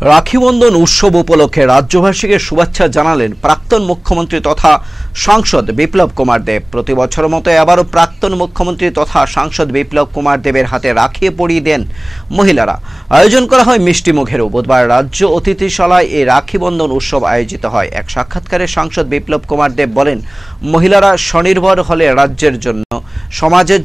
রাখিবন্ধন উৎসব উপলক্ষে রাজ্যবাসীকে শুভেচ্ছা জানালেন প্রাক্তন মুখ্যমন্ত্রী তথা সাংসদ বিপ্লব কুমার দেব। প্রতি বছরের মতো এবারও প্রাক্তন মুখ্যমন্ত্রী তথা সাংসদ বিপ্লব কুমার দেবের হাতে রাখিয়ে পড়িয়ে দেন মহিলারা। আয়োজন করা হয় মিষ্টি মুখেরও বুধবার রাজ্য অতিথিশালায় এই রাখিবন্ধন উৎসব আয়োজিত হয়। এক সাক্ষাৎকারে সাংসদ বিপ্লব কুমার দেব বলেন, মহিলারা স্বনির্ভর হলে রাজ্যের জন্য, সমাজের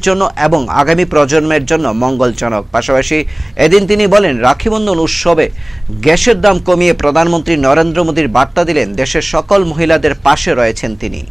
জন্য এবং আগামী প্রজন্মের জন্য মঙ্গলজনক। পাশাপাশি এদিন তিনি বলেন, রাখিবন্ধন উৎসবে গ্যাসের দাম কমিয়ে প্রধানমন্ত্রী নরেন্দ্র মোদীর বার্তা দিলেন দেশের সকল মহিলাদের পাশে রয়েছেন তিনি।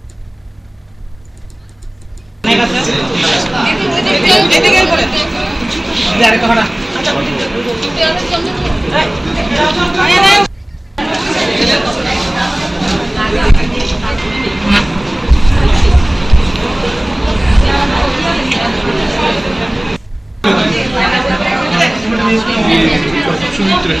주민들의.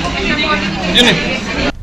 유님.